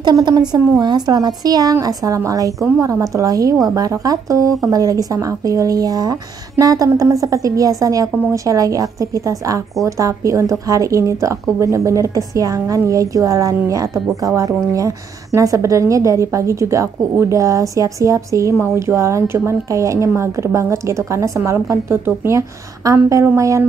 Teman-teman semua, selamat siang. Assalamualaikum warahmatullahi wabarakatuh. Kembali lagi sama aku Yulia. Nah teman-teman seperti biasa nih aku mau share lagi aktivitas aku. Tapi untuk hari ini tuh aku bener-bener kesiangan ya jualannya atau buka warungnya. Nah sebenarnya dari pagi juga aku udah siap-siap sih mau jualan. Cuman kayaknya mager banget gitu Karena semalam kan tutupnya sampai lumayan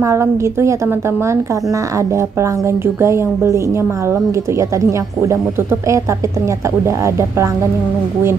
malam gitu ya teman-teman. Karena ada pelanggan juga yang belinya malam gitu. Ya Tadinya aku udah mau tutup eh tapi ternyata udah ada pelanggan yang nungguin.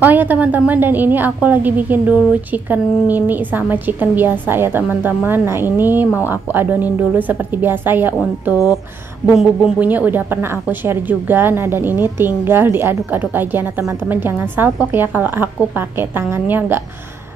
Oh ya teman-teman dan ini aku lagi bikin dulu chicken mini sama chicken biasa ya teman-teman. Nah ini mau aku adonin dulu seperti biasa ya untuk bumbu-bumbunya udah pernah aku share juga. Nah dan ini tinggal diaduk-aduk aja. Nah teman-teman jangan salpok ya kalau aku pakai tangannya enggak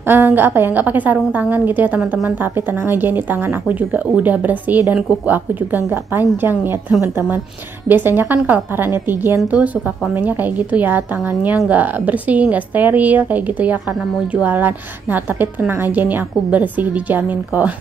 nggak uh, apa ya nggak pakai sarung tangan gitu ya teman-teman. Tapi tenang aja di tangan aku juga udah bersih dan kuku aku juga nggak panjang ya teman-teman. Biasanya kan kalau para netizen tuh suka komennya kayak gitu ya tangannya nggak bersih nggak steril kayak gitu ya karena mau jualan. Nah tapi tenang aja nih aku bersih dijamin kok.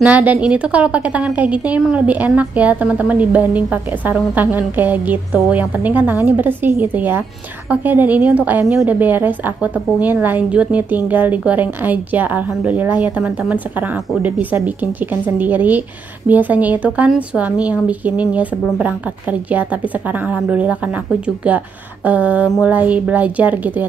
Nah dan ini tuh kalau pakai tangan kayak gitu emang lebih enak ya teman-teman dibanding pakai sarung tangan kayak gitu. Yang penting kan tangannya bersih gitu ya. Oke dan ini untuk ayamnya udah beres aku tepungin. Lanjut nih tinggal di digoreng aja. Alhamdulillah ya teman-teman. Sekarang aku udah bisa bikin chicken sendiri. Biasanya itu kan suami yang bikinin ya sebelum berangkat kerja. Tapi sekarang Alhamdulillah karena aku juga uh, mulai belajar gitu ya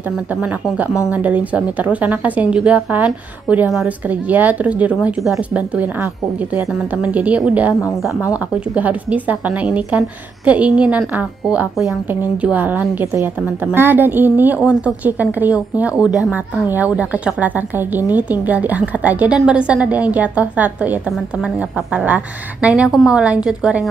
teman-teman. Aku nggak mau ngandelin suami terus. Karena kasihan juga kan udah harus kerja terus di rumah juga harus bantuin aku gitu ya teman-teman. Jadi ya udah mau nggak mau aku juga harus bisa. Karena ini kan keinginan aku aku yang pengen jualan gitu ya teman-teman. Nah dan ini untuk chicken kriuknya udah matang ya udah kecoklat kelihatan kayak gini tinggal diangkat aja. Dan barusan ada yang jatuh satu. Ya teman-teman nggak apa-apa lah. Nah ini aku mau lanjut goreng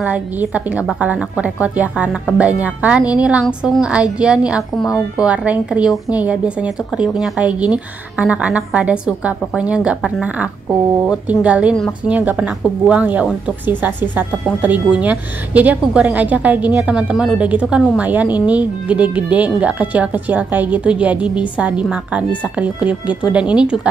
lagi tapi nggak bakalan aku rekod ya karena kebanyakan ini langsung aja nih aku mau goreng kriuknya ya. Biasanya tuh kriuknya kayak gini anak-anak pada suka. Pokoknya nggak pernah aku tinggalin maksudnya nggak pernah aku buang ya untuk sisa-sisa tepung terigunya. Jadi aku goreng aja kayak gini ya teman-teman. Udah gitu kan lumayan ini gede-gede nggak kecil-kecil kayak gitu. Jadi bisa dimakan bisa kriuk-kriuk gitu. Dan dan ini juga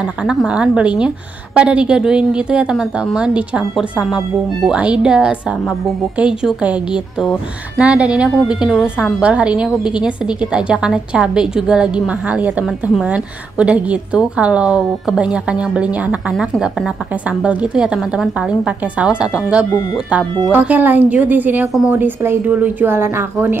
anak-anak malahan belinya pada digaduin gitu ya teman-teman. Dicampur sama bumbu aida sama bumbu keju kayak gitu. Nah dan ini aku mau bikin dulu sambal. Hari ini aku bikinnya sedikit aja karena cabai juga lagi mahal ya teman-teman. Udah gitu kalau kebanyakan yang belinya anak-anak nggak pernah pakai sambal gitu ya teman-teman. Paling pakai saus atau enggak bumbu tabur. Oke lanjut. Di sini aku mau display dulu jualan aku. Nih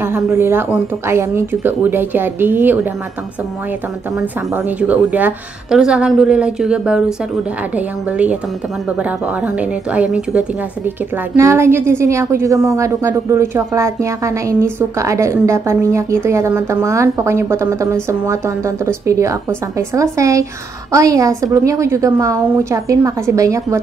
alhamdulillah untuk ayamnya juga udah jadi udah matang semua ya teman-teman. Sambalnya juga udah. Terus terus alhamdulillah juga barusan udah ada yang beli ya teman-teman. Beberapa orang dan itu ayamnya juga tinggal sedikit lagi. Nah lanjut di sini aku juga mau ngaduk-ngaduk dulu coklatnya karena ini suka ada endapan minyak gitu ya teman-teman. Pokoknya buat teman-teman semua tonton terus video aku sampai selesai. Oh ya sebelumnya aku juga mau ngucapin makasih banyak buat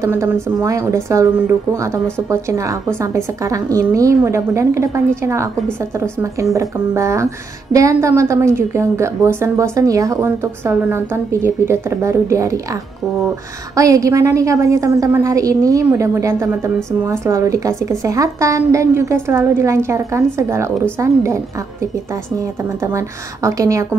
teman-teman semua yang udah selalu mendukung atau mensupport channel aku sampai sekarang ini. Mudah-mudahan ke depannya channel aku bisa terus makin berkembang. Dan teman-teman juga nggak bosan-bosan ya untuk selalu nonton video-video terbaru dari aku. Oh ya gimana nih kabarnya teman-teman hari ini? Mudah-mudahan teman-teman semua selalu dikasih kesehatan dan juga selalu dilancarkan segala urusan dan aktivitasnya ya teman-teman. Oke nih aku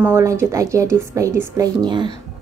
mau lanjut aja display-displaynya.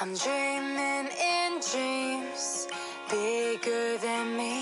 I'm dreaming in dreams bigger than me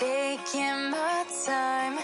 taking my time,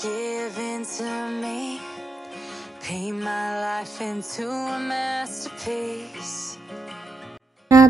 giving to me. Paint my life into a masterpiece.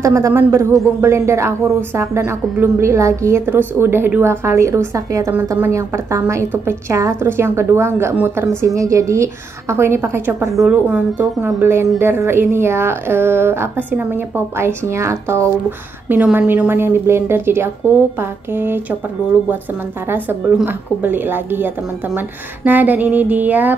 Teman-teman berhubung blender aku rusak dan aku belum beli lagi terus udah dua kali rusak ya teman-teman. Yang pertama itu pecah terus yang kedua nggak muter mesinnya. Jadi aku ini pakai chopper dulu untuk ngeblender ini ya eh, apa sih namanya pop ice nya atau minuman-minuman yang di blender jadi aku pakai chopper dulu buat sementara sebelum aku beli lagi ya teman-teman. Nah dan ini dia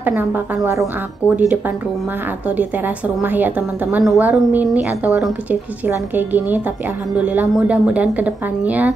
penampakan warung aku di depan rumah atau di teras rumah ya teman-teman. Warung mini atau warung kecil-kecilan kayak gini tapi alhamdulillah mudah-mudahan ke depannya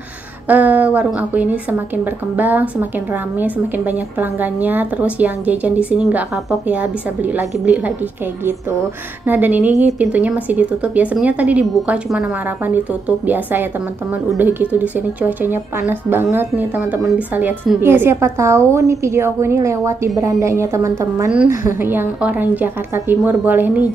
uh, warung aku ini semakin berkembang semakin rame semakin banyak pelanggannya. Terus yang jajan di sini nggak kapok ya bisa beli lagi beli lagi kayak gitu. Nah dan ini pintunya masih ditutup ya. Sebenarnya tadi dibuka cuma nama harapan ditutup. Biasa ya teman-teman. Udah gitu di sini cuacanya panas banget nih teman-teman bisa lihat sendiri. Ya siapa tahu nih video aku ini lewat di berandanya teman-teman. Yang orang Jakarta Timur boleh nih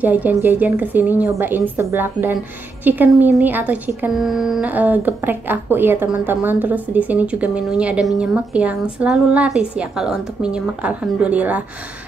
jajan-jajan ke sini nyobain seblak dan chicken mini atau chicken uh, geprek aku ya teman-teman terus di sini juga menunya ada mie nyemek yang selalu laris ya kalau untuk mie nyemek alhamdulillah.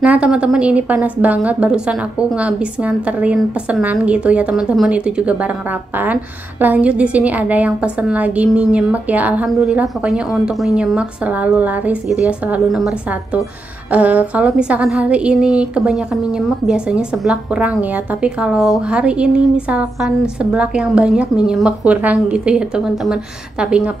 Nah teman-teman ini panas banget. Barusan aku ngabis nganterin pesenan gitu ya teman-teman. Itu juga barang rapan. Lanjut di sini ada yang pesen lagi mie nyemek ya. Alhamdulillah pokoknya untuk mie nyemek selalu laris gitu ya selalu nomor satu Uh, kalau misalkan hari ini kebanyakan mie nyemek biasanya seblak kurang ya. Tapi kalau hari ini misalkan seblak yang banyak mie nyemek kurang gitu ya teman-teman. Tapi nggak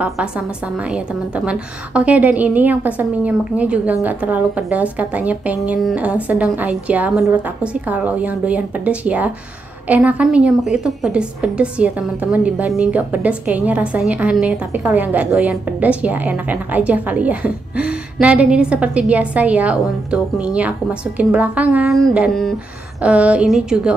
apa-apa sama-sama ya teman-teman. Oke dan ini yang pesan mie nyemeknya juga nggak terlalu pedas. Katanya pengen uh, sedang aja. Menurut aku sih kalau yang doyan pedas ya enakan mie nyemek itu pedes-pedes ya teman-teman. Dibanding gak pedes kayaknya rasanya aneh. Tapi kalau yang gak doyan pedes ya enak-enak aja kali ya nah dan ini seperti biasa ya untuk mie nya aku masukin belakangan dan uh, ini juga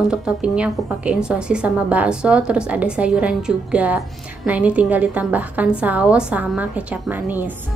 untuk toppingnya aku pakein sosis sama bakso terus ada sayuran juga. Nah ini tinggal ditambahkan saus sama kecap manis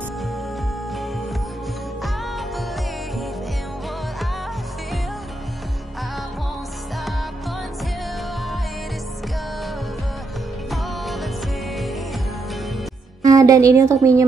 Nah dan ini untuk mie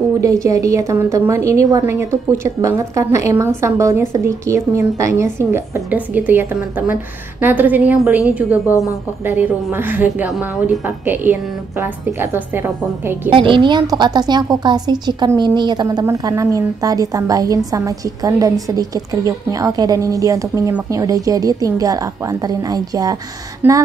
udah jadi ya teman-teman. Ini warnanya tuh pucat banget karena emang sambalnya sedikit mintanya sih nggak pedas gitu ya teman-teman nah terus ini yang belinya juga bawa mangkok dari rumah. Nggak mau dipakein plastik atau styrofoam kayak gitu. Dan ini untuk atasnya aku kasih chicken mini ya teman-teman karena minta ditambahin sama chicken dan sedikit kriuknya. Oke dan ini dia untuk mie nyemeknya udah jadi tinggal aku anterin aja. Nah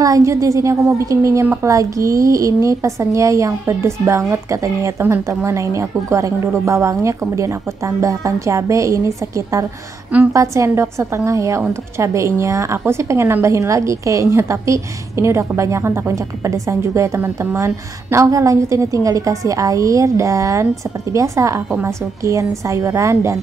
lanjut di sini aku mau bikin mie nyemek lagi. Ini pesannya yang pedes banget katanya ya teman-teman. Nah ini aku goreng dulu bawangnya kemudian aku tambahkan cabai ini sekitar 4 sendok setengah ya untuk cabenya. Aku sih pengen nambahin lagi kayaknya. Tapi ini udah kebanyakan takutnya kepedesan juga ya teman-teman. Nah oke lanjut ini tinggal dikasih air dan seperti biasa aku masukin sayuran dan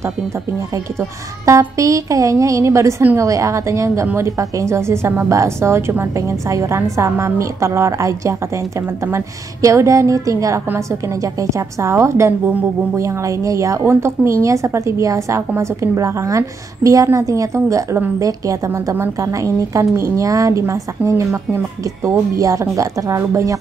topping-toppingnya kayak gitu. Tapi kayaknya ini barusan nge WA katanya nggak mau dipakein sosis sama bakso cuman pengen sayuran sama mie telur aja katanya teman-teman. Ya udah nih tinggal aku masukin aja kecap saus dan bumbu-bumbu yang lainnya ya. Untuk mie nya seperti biasa aku masukin belakangan biar nantinya tuh nggak lembek ya teman-teman. Karena ini kan mie nya dimasaknya nyemek-nyemek gitu biar nggak terlalu banyak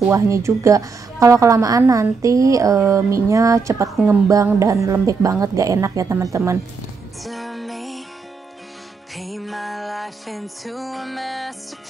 kuahnya juga. Kalau kelamaan nanti e, mie nya cepat ngembang dan lembek banget gak enak ya teman-teman.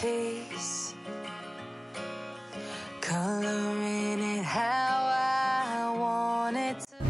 Coloring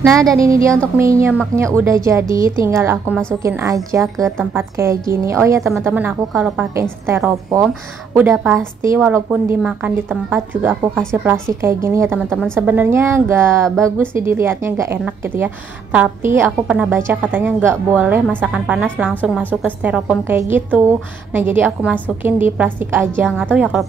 Nah dan ini dia untuk mie nyemaknya udah jadi tinggal aku masukin aja ke tempat kayak gini. Oh ya teman-teman aku kalau pakai styrofoam udah pasti walaupun dimakan di tempat juga aku kasih plastik kayak gini ya teman-teman. Sebenarnya nggak bagus sih dilihatnya nggak enak gitu ya. Tapi aku pernah baca katanya nggak boleh masakan panas langsung masuk ke styrofoam kayak gitu. Nah jadi aku masukin di plastik aja. Nggak tahu ya kalau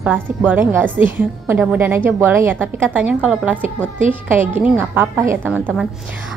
plastik boleh nggak sih? Mudah-mudahan aja boleh ya. Tapi katanya kalau plastik putih kayak gini nggak apa-apa ya teman-teman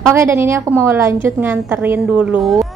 Oke dan ini aku mau lanjut nganterin dulu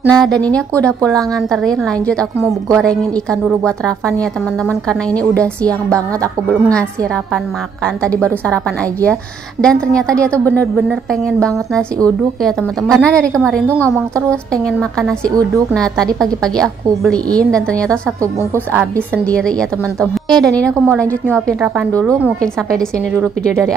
Nah dan ini aku udah pulang nganterin. Lanjut aku mau gorengin ikan dulu buat Ravan ya teman-teman. Karena ini udah siang banget aku belum ngasih Ravan makan. Tadi baru sarapan aja. Dan ternyata dia tuh bener-bener pengen banget nasi uduk ya teman-teman. Karena dari kemarin tuh ngomong terus pengen makan nasi uduk. Nah tadi pagi-pagi aku beliin dan ternyata satu bungkus habis sendiri ya teman-teman. Oke dan ini aku mau lanjut nyuapin Ravan dulu. Mungkin sampai di sini dulu video dari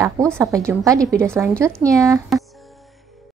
aku. Sampai jumpa di video selanjutnya